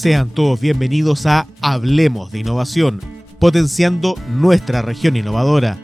Sean todos bienvenidos a Hablemos de Innovación, potenciando nuestra región innovadora.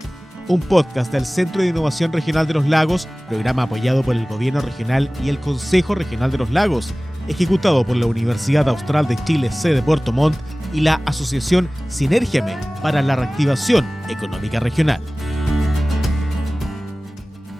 Un podcast del Centro de Innovación Regional de los Lagos, programa apoyado por el Gobierno Regional y el Consejo Regional de los Lagos, ejecutado por la Universidad Austral de Chile, sede Puerto Montt, y la Asociación Sinergiame para la Reactivación Económica Regional.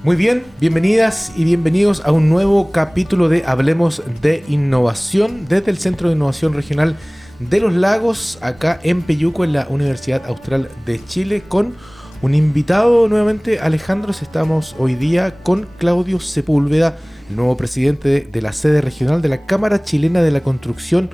Muy bien, bienvenidas y bienvenidos a un nuevo capítulo de Hablemos de Innovación desde el Centro de Innovación Regional de los Lagos, acá en Peyuco, en la Universidad Austral de Chile, con un invitado nuevamente, Alejandro. Estamos hoy día con Claudio Sepúlveda, el nuevo presidente de, la sede regional de la Cámara Chilena de la Construcción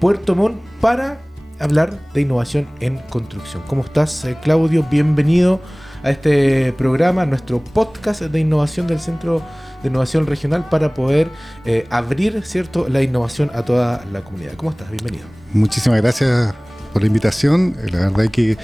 Puerto Montt, para hablar de innovación en construcción. ¿Cómo estás, eh, Claudio? Bienvenido a este programa, nuestro podcast de innovación del Centro de Innovación Regional para poder eh, abrir cierto la innovación a toda la comunidad. ¿Cómo estás? Bienvenido. Muchísimas gracias por la invitación. La verdad es que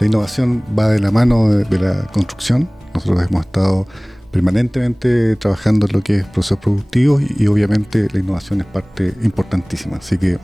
la innovación va de la mano de, la construcción. Nosotros hemos estado permanentemente trabajando en lo que es procesos productivos y obviamente la innovación es parte importantísima. Así que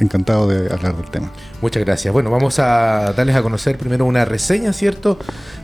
encantado de hablar del tema. Muchas gracias. Bueno, vamos a darles a conocer primero una reseña, ¿cierto?,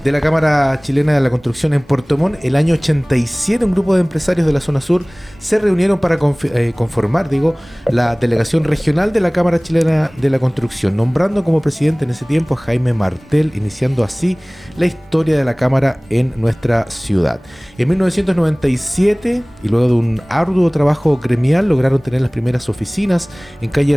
de la Cámara Chilena de la Construcción en Puerto Montt. El año 87, un grupo de empresarios de la zona sur se reunieron para eh, conformar, digo, la delegación regional de la Cámara Chilena de la Construcción, nombrando como presidente en ese tiempo a Jaime Martel, iniciando así la historia de la Cámara en nuestra ciudad. En 1997, y luego de un arduo trabajo gremial, lograron tener las primeras oficinas en calle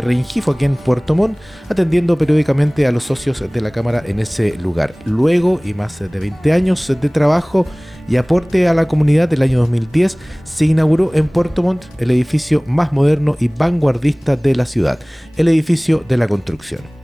Rengifo, aquí en Puerto Montt, atendiendo periódicamente a los socios de la Cámara en ese lugar. Luego, y más de 20 años de trabajo y aporte a la comunidad del año 2010, se inauguró en Puerto Montt el edificio más moderno y vanguardista de la ciudad, el edificio de la construcción.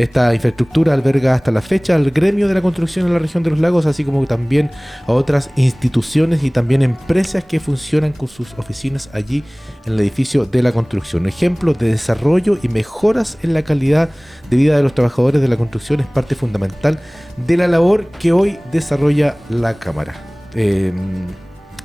Esta infraestructura alberga hasta la fecha al gremio de la construcción en la región de los lagos, así como también a otras instituciones y también empresas que funcionan con sus oficinas allí en el edificio de la construcción. Ejemplo de desarrollo y mejoras en la calidad de vida de los trabajadores de la construcción es parte fundamental de la labor que hoy desarrolla la Cámara. Em,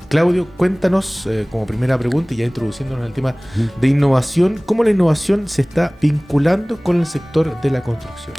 Claudio, cuéntanos eh, como primera pregunta y ya introduciéndonos en el tema de innovación, ¿cómo la innovación se está vinculando con el sector de la construcción?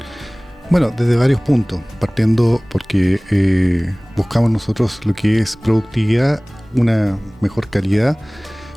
Bueno, desde varios puntos, partiendo porque eh, buscamos nosotros lo que es productividad, una mejor calidad,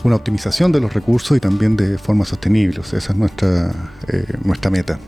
una optimización de los recursos y también de forma sostenible. esa es nuestra, eh, nuestra meta.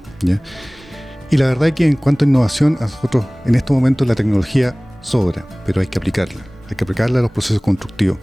Y la verdad es que en cuanto a innovación, a nosotros en estos momentos la tecnología sobra, pero hay que aplicarla hay que aplicarla a los procesos constructivos.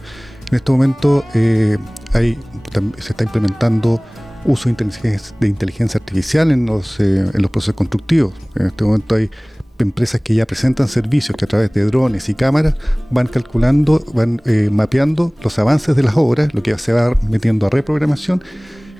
En este momento eh, se está implementando uso de inteligencia, de inteligencia artificial en los, eh, en los procesos constructivos. En este momento hay empresas que ya presentan servicios que a través de drones y cámaras van calculando, van eh, mapeando los avances de las obras, lo que se va metiendo a reprogramación,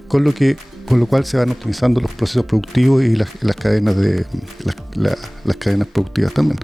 con lo que con lo cual se van optimizando los procesos productivos y las, cadenas de las cadenas productivas también.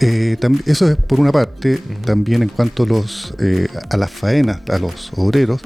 Eh, eso es por una parte, también en cuanto a, los, eh, a las faenas, a los obreros,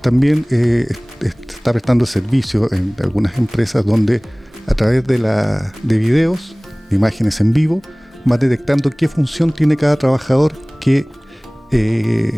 también eh, está prestando servicio en algunas empresas donde a través de, la, de videos, imágenes en vivo, va detectando qué función tiene cada trabajador, qué,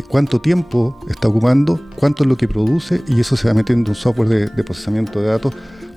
cuánto tiempo está ocupando, cuánto es lo que produce y eso se va metiendo en un software de, de procesamiento de datos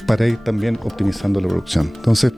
para ir también optimizando la producción. Entonces,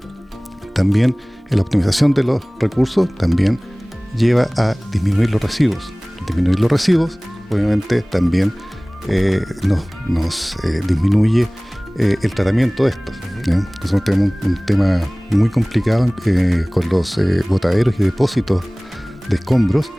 también la optimización de los recursos también lleva a disminuir los residuos. Disminuir los residuos, obviamente, también eh, nos, eh, disminuye eh, el tratamiento de estos. Nosotros tenemos un, tema muy complicado con los botaderos y depósitos de escombros,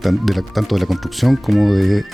tanto de la construcción como de,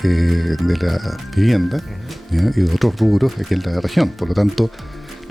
la vivienda y de otros rubros aquí en la región. Por lo tanto,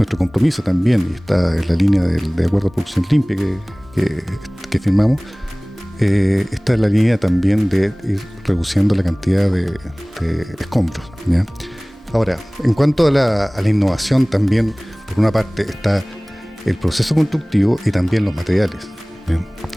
nuestro compromiso también, y está en la línea del de acuerdo de producción limpia que, firmamos, eh, está en la línea también de ir reduciendo la cantidad de, escombros. Ahora, en cuanto a la, innovación, también, por una parte, está el proceso constructivo y también los materiales.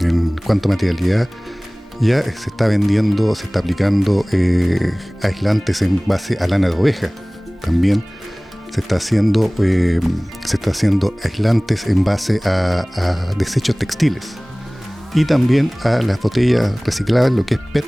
En cuanto a materialidad, ya se está vendiendo, se está aplicando eh, aislantes en base a lana de oveja. También se está haciendo, eh, se está haciendo aislantes en base a, desechos textiles y también a las botellas reciclables, lo que es PET,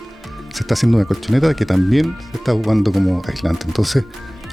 se está haciendo una colchoneta que también se está jugando como aislante. Entonces,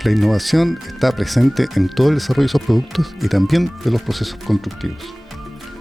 la innovación está presente en todo el desarrollo de esos productos y también de los procesos constructivos.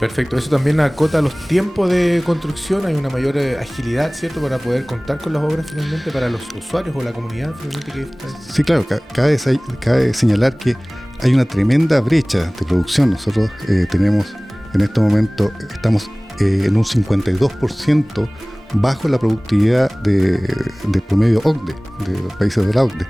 Perfecto, eso también acota los tiempos de construcción, hay una mayor eh, agilidad, ¿cierto?, para poder contar con las obras finalmente para los usuarios o la comunidad finalmente que está Sí, claro, cabe, cabe señalar que hay una tremenda brecha de producción. Nosotros eh, tenemos en este momento, estamos eh, en un 52% bajo la productividad de, promedio OCDE, de los países de la OCDE.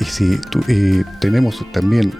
Y si tenemos también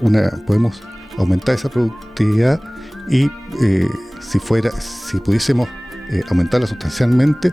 una, podemos aumentar esa productividad y eh, si fuera, si pudiésemos eh, aumentarla sustancialmente,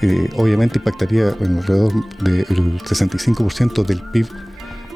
eh, obviamente impactaría en alrededor del 65% del PIB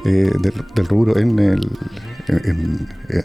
del, rubro en el,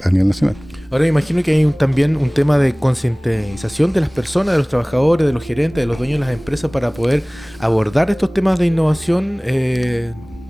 a nivel nacional. Ahora imagino que hay también un tema de concientización de las personas, de los trabajadores, de los gerentes, de los dueños de las empresas para poder abordar estos temas de innovación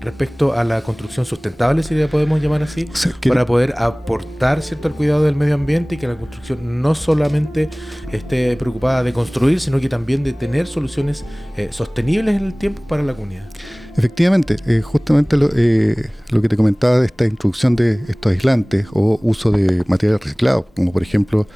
respecto a la construcción sustentable, si la podemos llamar así, para poder aportar cierto al cuidado del medio ambiente y que la construcción no solamente esté preocupada de construir, sino que también de tener soluciones eh, sostenibles en el tiempo para la comunidad. Efectivamente, eh, justamente lo, eh, lo, que te comentaba de esta introducción de estos aislantes o uso de materiales reciclados, como por ejemplo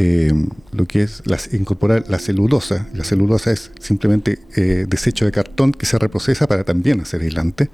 eh, lo que es las, incorporar la celulosa. La celulosa es simplemente eh, desecho de cartón que se reprocesa para también hacer aislante,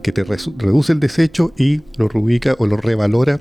que te reduce el desecho y lo reubica o lo revalora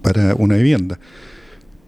para una vivienda.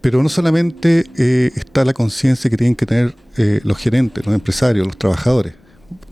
Pero no solamente eh, está la conciencia que tienen que tener los gerentes, los empresarios, los trabajadores.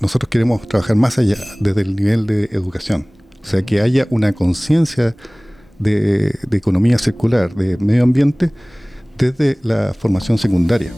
Nosotros queremos trabajar más allá, desde el nivel de educación. O sea, que haya una conciencia de economía circular, de medio ambiente, desde la formación secundaria,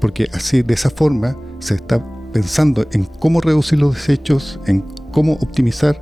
porque así de esa forma se está pensando en cómo reducir los desechos, en cómo optimizar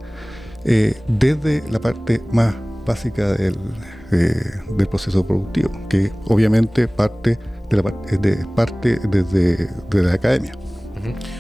eh, desde la parte más básica del, eh, del proceso productivo, que obviamente parte de, de parte desde de la academia.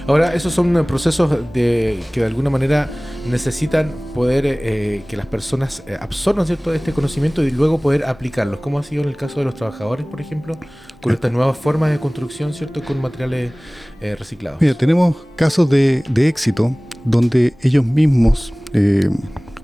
Ahora, esos son procesos de, que de alguna manera necesitan poder eh, que las personas eh, absorban cierto este conocimiento y luego poder aplicarlos, como ha sido en el caso de los trabajadores, por ejemplo, con estas nuevas formas de construcción, cierto, con materiales eh, reciclados. Mira, tenemos casos de, éxito donde ellos mismos,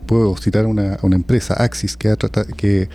puedo citar una, una empresa, Axis, que ha, que,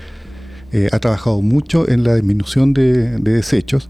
ha trabajado mucho en la disminución de desechos.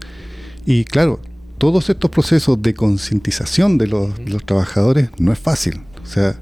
Y claro, todos estos procesos de concientización de los, trabajadores no es fácil. O sea,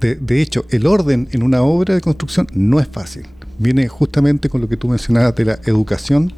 de, hecho, el orden en una obra de construcción no es fácil. Viene justamente con lo que tú mencionabas de la educación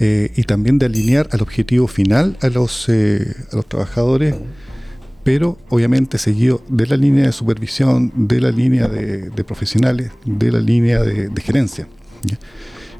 eh, y también de alinear al objetivo final a los, eh, a los trabajadores, pero obviamente seguido de la línea de supervisión, de la línea de, profesionales, de la línea de, gerencia.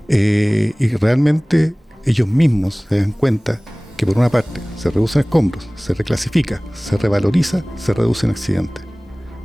Eh, y realmente ellos mismos se dan cuenta que por una parte se reducen escombros, se reclasifica, se revaloriza, se reducen accidentes.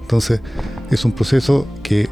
Entonces es un proceso que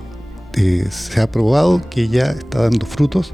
eh, se ha probado, que ya está dando frutos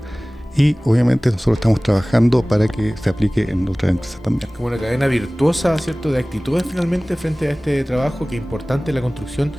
y obviamente nosotros estamos trabajando para que se aplique en otras empresas también. Como una cadena virtuosa, ¿cierto?, de actitudes finalmente frente a este trabajo que es importante la construcción.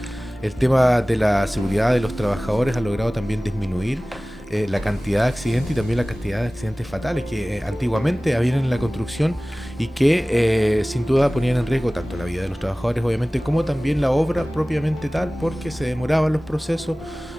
El tema de la seguridad de los trabajadores ha logrado también disminuir eh, la cantidad de accidentes y también la cantidad de accidentes fatales que eh, antiguamente habían en la construcción y que eh, sin duda ponían en riesgo tanto la vida de los trabajadores obviamente como también la obra propiamente tal porque se demoraban los procesos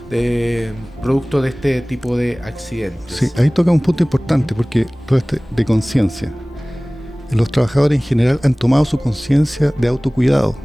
de producto de este tipo de accidentes. Sí, ahí toca un punto importante porque todo este de conciencia. Los trabajadores en general han tomado su conciencia de autocuidado.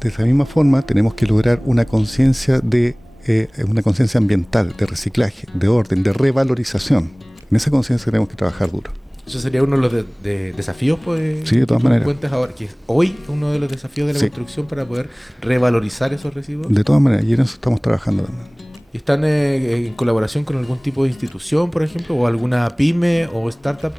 De esa misma forma tenemos que lograr una conciencia de eh, una conciencia ambiental, de reciclaje, de orden, de revalorización. En esa conciencia tenemos que trabajar duro. Eso sería uno de los desafíos, pues. Sí, de todas maneras. ahora, que es hoy uno de los desafíos de la construcción para poder revalorizar esos residuos. De todas maneras, y en eso estamos trabajando también. ¿Y están eh, en colaboración con algún tipo de institución, por ejemplo, o alguna pyme o startup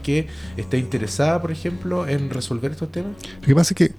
que esté interesada, por ejemplo, en resolver estos temas? Lo que pasa es que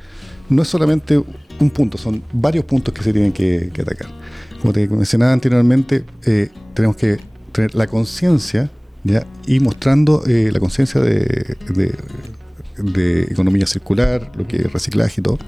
no es solamente un punto, son varios puntos que se tienen que atacar como te mencionaba anteriormente, eh, tenemos que tener la conciencia y mostrando eh, la conciencia de, economía circular, lo que es reciclaje y todo,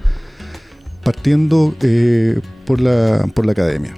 partiendo eh, por, la, por la academia.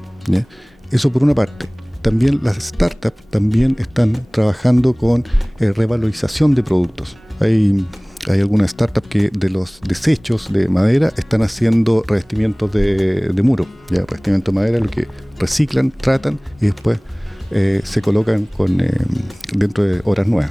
Eso por una parte. También las startups también están trabajando con revalorización de productos. Hay, Hay algunas startups que de los desechos de madera están haciendo revestimientos de, muro. Ya, revestimiento de madera, lo que reciclan, tratan y después eh, se colocan con, eh, dentro de obras nuevas.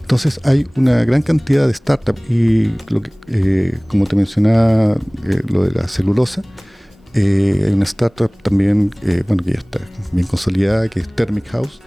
Entonces hay una gran cantidad de startups y lo que, eh, como te mencionaba, lo de la celulosa, hay una startup también, bueno, que ya está bien consolidada, que es Thermic House,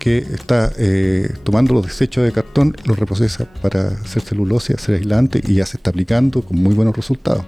que está eh, tomando los desechos de cartón, los reprocesa para hacer celulosa, hacer aislante y ya se está aplicando con muy buenos resultados.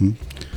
¿Mm?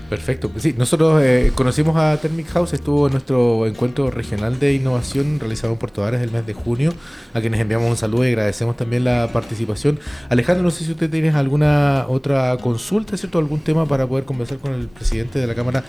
Perfecto. Sí, nosotros eh, conocimos a Thermic House, estuvo en nuestro encuentro regional de innovación realizado en Puerto Varas el mes de junio, a quienes enviamos un saludo y agradecemos también la participación. Alejandro, no sé si usted tiene alguna otra consulta, ¿cierto? Algún tema para poder conversar con el presidente de la Cámara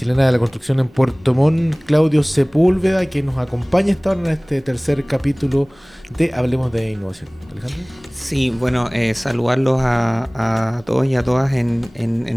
chilena de la construcción en Puerto Montt, Claudio Sepúlveda, que nos acompaña esta hora en este tercer capítulo de Hablemos de Innovación. Alejandro. Sí, bueno, eh, saludarlos a, todos y a todas en,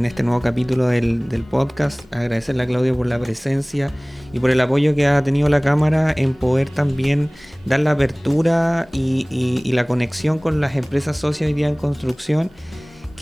este nuevo capítulo del, podcast. Agradecerle a Claudio por la presencia y por el apoyo que ha tenido la Cámara en poder también dar la apertura y, y la conexión con las empresas socias hoy día en construcción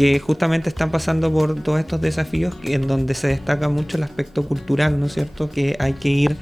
que justamente están pasando por todos estos desafíos en donde se destaca mucho el aspecto cultural, ¿no es cierto? Que hay que ir,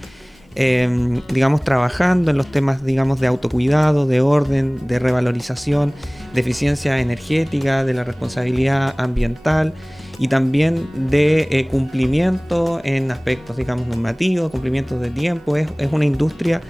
em, digamos, trabajando en los temas, digamos, de autocuidado, de orden, de revalorización, de eficiencia energética, de la responsabilidad ambiental y también de eh, cumplimiento en aspectos, digamos, normativos, cumplimiento de tiempo. Es, es una industria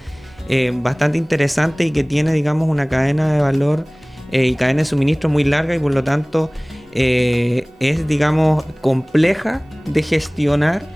eh, bastante interesante y que tiene, digamos, una cadena de valor eh, y cadena de suministro muy larga y por lo tanto eh, es, digamos, compleja de gestionar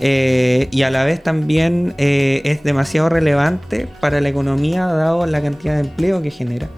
eh, y a la vez también es demasiado relevante para la economía dado la cantidad de empleo que genera.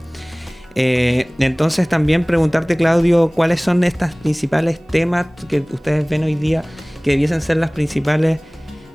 entonces también preguntarte, Claudio, cuáles son estas principales temas que ustedes ven hoy día que debiesen ser las principales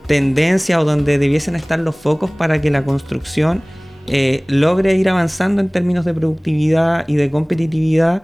tendencias o donde debiesen estar los focos para que la construcción eh, logre ir avanzando en términos de productividad y de competitividad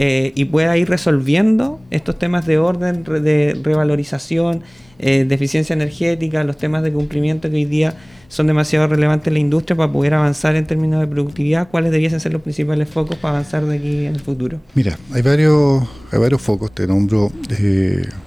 eh, y pueda ir resolviendo estos temas de orden, de revalorización, eh, de eficiencia energética, los temas de cumplimiento que hoy día son demasiado relevantes en la industria para poder avanzar en términos de productividad, ¿cuáles debiesen ser los principales focos para avanzar de aquí en el futuro? Mira, hay varios, hay varios focos, te nombro,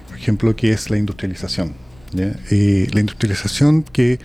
por ejemplo, que es la industrialización. la industrialización que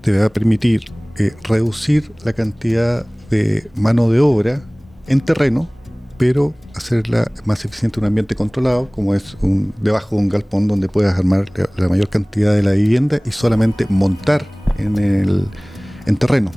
te va a permitir eh, reducir la cantidad de mano de obra en terreno, pero hacerla más eficiente en un ambiente controlado, como es debajo de un galpón donde puedas armar la, mayor cantidad de la vivienda y solamente montar en el en terreno.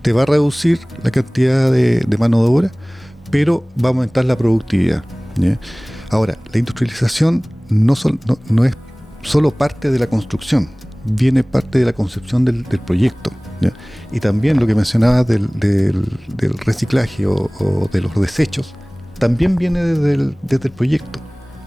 Te va a reducir la cantidad de, mano de obra, pero va a aumentar la productividad. Ahora, la industrialización no, es solo parte de la construcción, viene parte de la concepción del proyecto. Y también lo que mencionabas del, reciclaje o, de los desechos, también viene desde el, proyecto.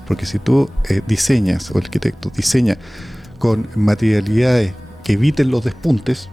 Porque si tú eh, diseñas, o el arquitecto diseña con materialidades que eviten los despuntes,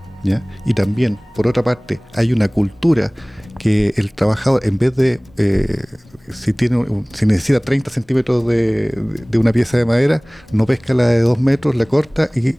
y también, por otra parte, hay una cultura que el trabajador, en vez de, eh, si, tiene, si necesita 30 centímetros de, una pieza de madera, no pesca la de 2 metros, la corta y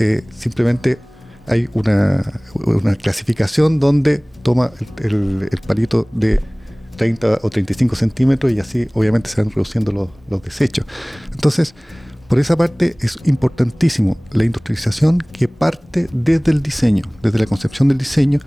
eh, simplemente hay una, clasificación donde toma el, palito de 30 o 35 centímetros y así obviamente se van reduciendo los, desechos. Entonces, por esa parte es importantísimo la industrialización que parte desde el diseño, desde la concepción del diseño,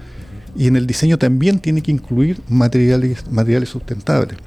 y en el diseño también tiene que incluir materiales, materiales sustentables.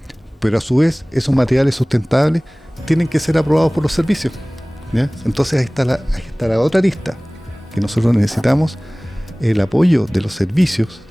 Pero a su vez, esos materiales sustentables tienen que ser aprobados por los servicios. Entonces ahí está, la, otra lista que nosotros necesitamos el apoyo de los servicios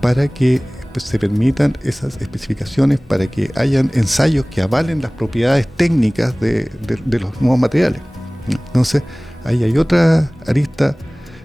para que pues, se permitan esas especificaciones, para que hayan ensayos que avalen las propiedades técnicas de, los nuevos materiales. Entonces, ahí hay otra arista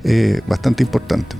eh, bastante importante.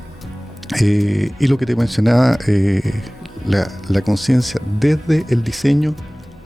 Eh, y lo que te mencionaba, eh, la, conciencia desde el diseño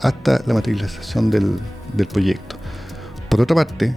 hasta la materialización del proyecto. Por otra parte,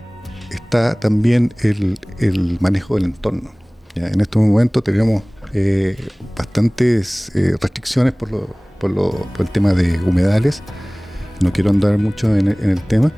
está también el, manejo del entorno. En este momento tenemos eh, bastantes eh, restricciones por, el tema de humedales. No quiero andar mucho en, el tema,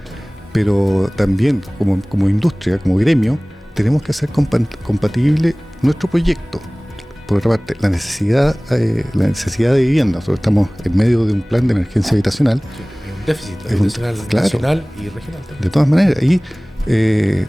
pero también como, industria, como gremio, tenemos que hacer compatible nuestro proyecto por otra parte, la necesidad, eh, la necesidad de vivienda. Nosotros estamos en medio de un plan de emergencia habitacional. Déficit habitacional nacional y regional. De todas maneras, y eh,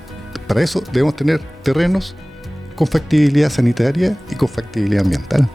para eso debemos tener terrenos con factibilidad sanitaria y con factibilidad ambiental.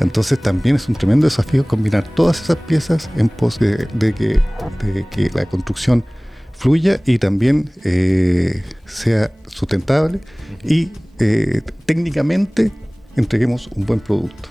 Entonces también es un tremendo desafío combinar todas esas piezas en pos de, que, que, la construcción fluya y también eh, sea sustentable y eh, técnicamente entreguemos un buen producto,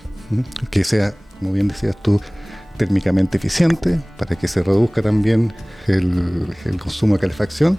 que sea, como bien decías tú, térmicamente eficiente para que se reduzca también el, consumo de calefacción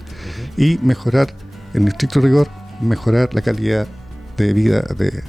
y mejorar, en estricto rigor, mejorar la calidad de vida de,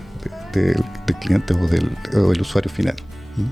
del cliente o del, usuario final.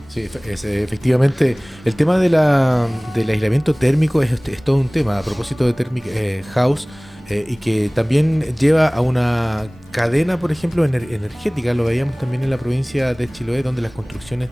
Sí, efectivamente. El tema de la, del aislamiento térmico es, es, todo un tema a propósito de Thermic eh, House eh, y que también lleva a una cadena, por ejemplo, energética. Lo veíamos también en la provincia de Chiloé, donde las construcciones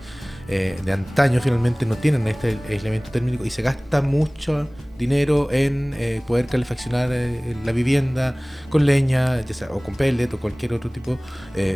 eh, de antaño finalmente no tienen este aislamiento térmico y se gasta mucho dinero en eh, poder calefaccionar eh, la vivienda con leña, ya sea, o con pellet o cualquier otro tipo,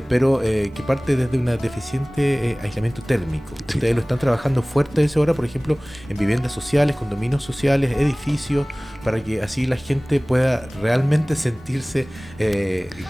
pero que parte desde un deficiente aislamiento térmico. Ustedes lo están trabajando fuerte esa hora, por ejemplo, en viviendas sociales, condominios sociales, edificios, para que así la gente pueda realmente sentirse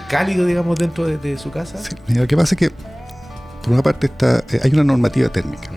cálido, digamos, dentro de, su casa. Sí, lo que pasa es que por una parte está, hay una normativa térmica,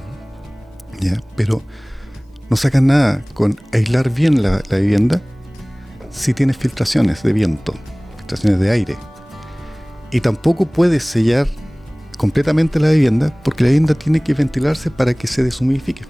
¿ya? pero no sacan nada con aislar bien la, vivienda si tienes filtraciones de viento, filtraciones de aire. Y tampoco puedes sellar completamente la vivienda porque la vivienda tiene que ventilarse para que se deshumidifique.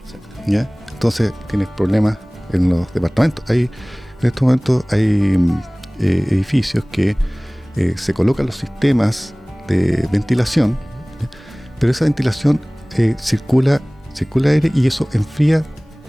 ¿ya? Entonces tienes problemas en los departamentos. Hay, en estos momentos hay eh, edificios que eh, se colocan los sistemas de ventilación, pero esa ventilación eh, circula, circula aire y eso enfría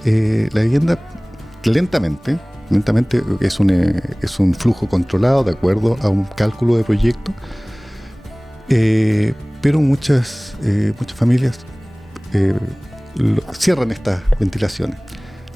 eh, la vivienda lentamente, lentamente es un, es un flujo controlado de acuerdo a un cálculo de proyecto, pero muchas, muchas familias cierran estas ventilaciones.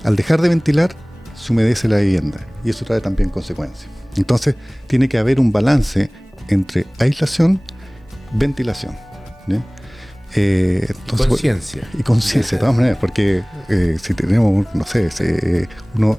Al dejar de ventilar, se humedece la vivienda y eso trae también consecuencias. Entonces, tiene que haber un balance entre aislación, ventilación. Eh, conciencia. Y conciencia, de todas maneras, porque eh, si tenemos, no sé, eh, uno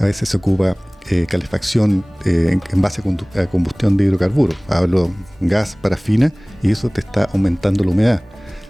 a veces se ocupa eh, calefacción en, base a combustión de hidrocarburos. Hablo gas, parafina, y eso te está aumentando la humedad.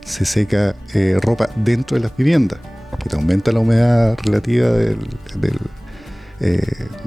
Se seca ropa dentro de las viviendas, que te aumenta la humedad relativa del,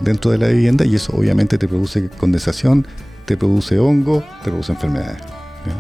dentro de la vivienda, y eso obviamente te produce condensación, te produce hongo, te produce enfermedades.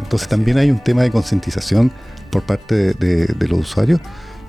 Entonces también hay un tema de concientización por parte de, los usuarios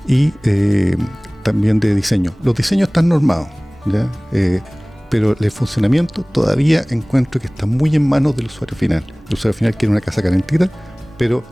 y eh, también de diseño. Los diseños están normados, eh, pero el funcionamiento todavía encuentro que está muy en manos del usuario final. El usuario final quiere una casa calentita, pero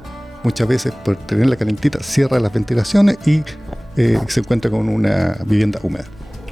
muchas veces por tener la calentita cierra las ventilaciones y eh, se encuentra con una vivienda húmeda.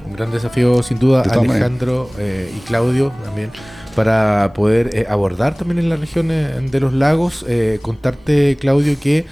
Un gran desafío sin duda, Alejandro y Claudio también para poder eh, abordar también en la región eh, de los lagos. Eh, contarte, Claudio, que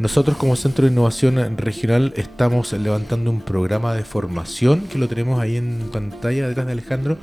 nosotros como Centro de Innovación Regional estamos levantando un programa de formación que lo tenemos ahí en pantalla detrás de Alejandro,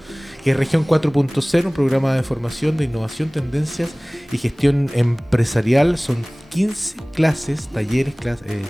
que es Región 4.0, un programa de formación de innovación, tendencias y gestión empresarial. Son 15 clases, talleres,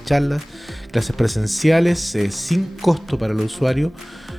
charlas, clases presenciales sin costo para el usuario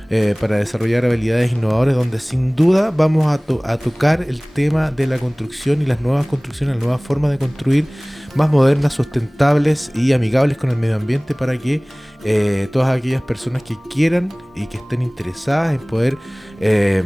eh, para desarrollar habilidades innovadoras donde sin duda vamos a, tocar el tema de la construcción y las nuevas construcciones, las nuevas formas de construir más modernas, sustentables y amigables con el medio ambiente para que eh, todas aquellas personas que quieran y que estén interesadas en poder eh,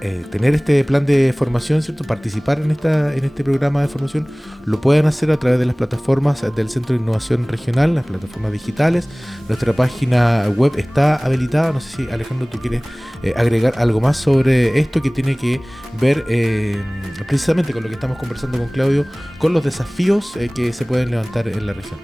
eh, tener este plan de formación, ¿cierto? Participar en esta en este programa de formación, lo pueden hacer a través de las plataformas del Centro de Innovación Regional, las plataformas digitales. Nuestra página web está habilitada. No sé si Alejandro tú quieres eh, agregar algo más sobre esto que tiene que ver eh, precisamente con lo que estamos conversando con Claudio, con los desafíos que se pueden levantar en la región.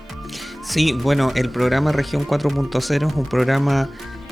Sí, bueno, el programa Región 4.0 es un programa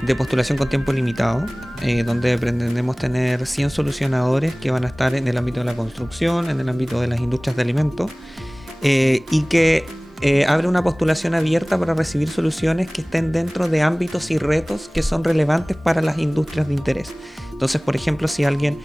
de postulación con tiempo limitado, eh, donde pretendemos tener 100 solucionadores que van a estar en el ámbito de la construcción, en el ámbito de las industrias de alimentos, eh, y que eh, abre una postulación abierta para recibir soluciones que estén dentro de ámbitos y retos que son relevantes para las industrias de interés. Entonces, por ejemplo, si alguien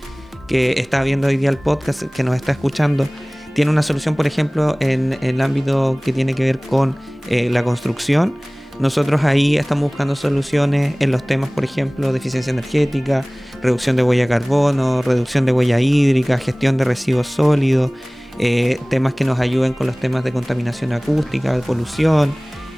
que está viendo hoy día el podcast, que nos está escuchando, tiene una solución, por ejemplo, en, el ámbito que tiene que ver con la construcción. Nosotros ahí estamos buscando soluciones en los temas, por ejemplo, de eficiencia energética, reducción de huella de carbono, reducción de huella hídrica, gestión de residuos sólidos, eh, temas que nos ayuden con los temas de contaminación acústica, de polución,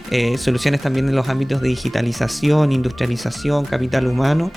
eh, soluciones también en los ámbitos de digitalización, industrialización, capital humano.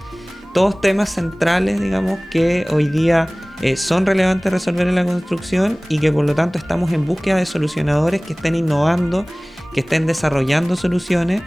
Todos temas centrales, digamos, que hoy día eh, son relevantes resolver en la construcción y que por lo tanto estamos en búsqueda de solucionadores que estén innovando, que estén desarrollando soluciones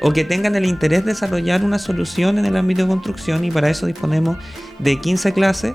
o que tengan el interés de desarrollar una solución en el ámbito de construcción. Y para eso disponemos de 15 clases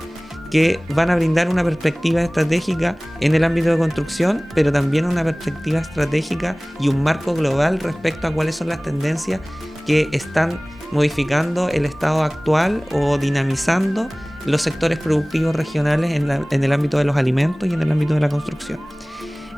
que van a brindar una perspectiva estratégica en el ámbito de construcción, pero también una perspectiva estratégica y un marco global respecto a cuáles son las tendencias que están modificando el estado actual o dinamizando los sectores productivos regionales en, el ámbito de los alimentos y en el ámbito de la construcción.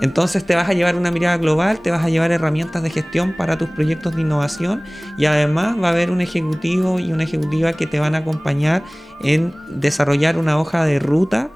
Entonces te vas a llevar una mirada global, te vas a llevar herramientas de gestión para tus proyectos de innovación y además va a haber un ejecutivo y una ejecutiva que te van a acompañar en desarrollar una hoja de ruta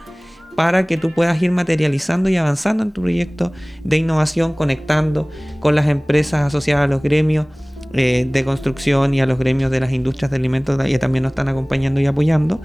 para que tú puedas ir materializando y avanzando en tu proyecto de innovación, conectando con las empresas asociadas a los gremios eh, de construcción y a los gremios de las industrias de alimentos que también nos están acompañando y apoyando.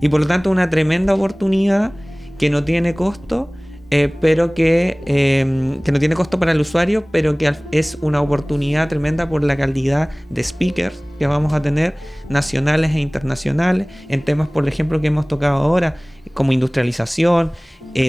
Y por lo tanto una tremenda oportunidad que no tiene costo eh, pero que, em, que, no tiene costo para el usuario, pero que es una oportunidad tremenda por la calidad de speakers que vamos a tener nacionales e internacionales en temas, por ejemplo, que hemos tocado ahora, como industrialización,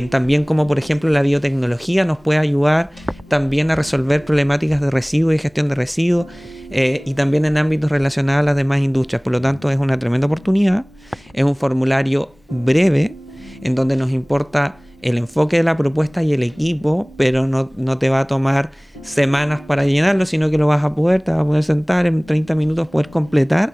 también como por ejemplo la biotecnología nos puede ayudar también a resolver problemáticas de residuos y gestión de residuos eh, y también en ámbitos relacionados a las demás industrias. Por lo tanto, es una tremenda oportunidad, es un formulario breve en donde nos importa el enfoque de la propuesta y el equipo, pero no, no, te va a tomar semanas para llenarlo, sino que lo vas a poder, te vas a poder sentar en 30 minutos, poder completar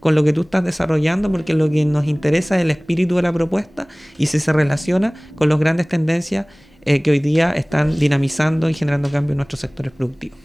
con lo que tú estás desarrollando, porque lo que nos interesa es el espíritu de la propuesta y si se relaciona con las grandes tendencias eh, que hoy día están dinamizando y generando cambios en nuestros sectores productivos.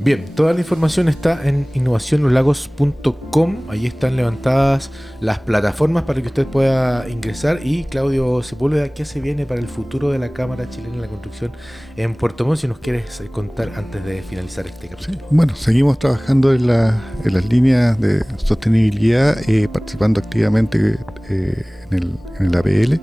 Bien, toda la información está en innovacionlolagos.com. Ahí están levantadas las plataformas para que usted pueda ingresar. Y Claudio Sepúlveda, ¿qué se viene para el futuro de la Cámara Chilena de la Construcción en Puerto Montt? Si nos quieres eh, contar antes de finalizar este capítulo. bueno, seguimos trabajando en, las líneas de sostenibilidad, eh, participando activamente eh, en, el, APL.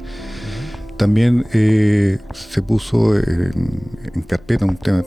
También se puso en, en carpeta un tema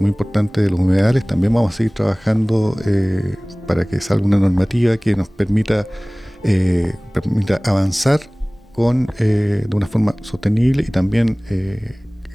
muy importante de los humedales. También vamos a seguir trabajando eh, para que salga una normativa que nos permita, eh, permita avanzar con, eh, de una forma sostenible y también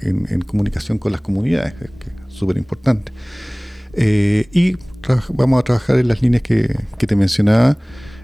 en, comunicación con las comunidades, que es súper importante. y vamos a trabajar en las líneas que, que, te mencionaba,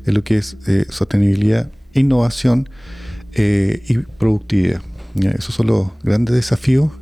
en lo que es sostenibilidad, innovación y productividad. Esos son los grandes desafíos.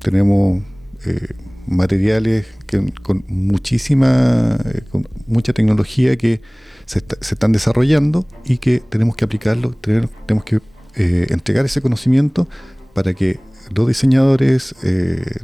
tenemos eh, materiales que, con muchísima, eh, con mucha tecnología que se, están desarrollando y que tenemos que aplicarlo, tenemos que eh, entregar ese conocimiento para que los diseñadores,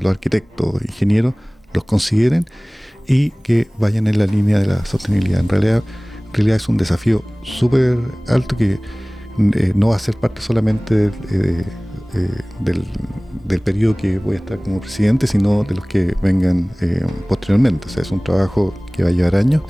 los arquitectos, ingenieros los consideren y que vayan en la línea de la sostenibilidad. En realidad, en realidad es un desafío súper alto que no va a ser parte solamente de eh, del, periodo que voy a estar como presidente, sino de los que vengan eh, posteriormente. O sea, es un trabajo que va a llevar años.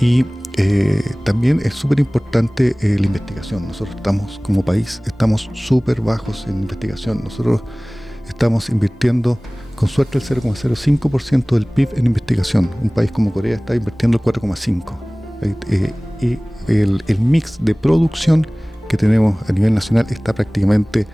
Y eh, también es súper importante la investigación. Nosotros estamos, como país, estamos súper bajos en investigación. Nosotros estamos invirtiendo con suerte el 0,05% del PIB en investigación. Un país como Corea está invirtiendo el 4,5%. y el, el mix de producción que tenemos a nivel nacional está prácticamente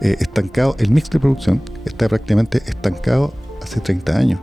eh, estancado, el mix de producción está prácticamente estancado hace 30 años.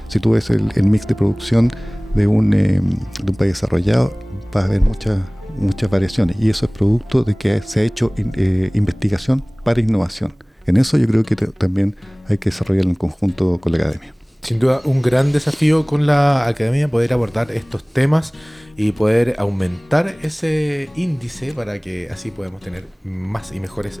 Si tú ves el, mix de producción de un, eh, de un país desarrollado, vas a ver muchas muchas variaciones y eso es producto de que se ha hecho eh, investigación para innovación. En eso yo creo que también hay que desarrollarlo en conjunto con la academia. Sin duda, un gran desafío con la academia poder abordar estos temas y poder aumentar ese índice para que así podamos tener más y mejores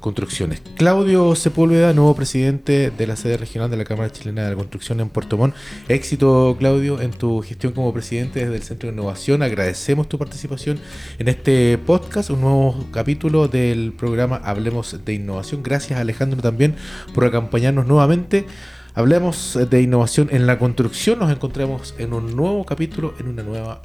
construcciones. Claudio Sepúlveda, nuevo presidente de la sede regional de la Cámara Chilena de la Construcción en Puerto Montt. Éxito, Claudio, en tu gestión como presidente desde el Centro de Innovación. Agradecemos tu participación en este podcast, un nuevo capítulo del programa Hablemos de Innovación. Gracias, Alejandro, también por acompañarnos nuevamente. Hablemos de innovación en la construcción. Nos encontramos en un nuevo capítulo, en una nueva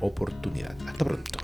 oportunidad. Hasta pronto.